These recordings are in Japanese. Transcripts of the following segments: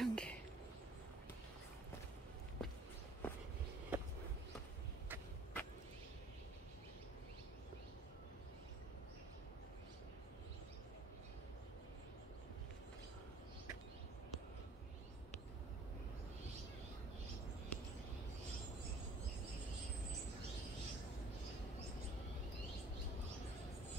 young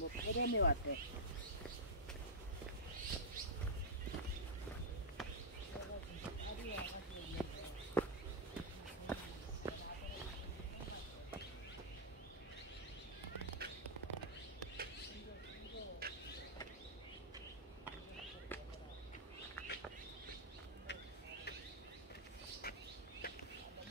もうこれ目はって。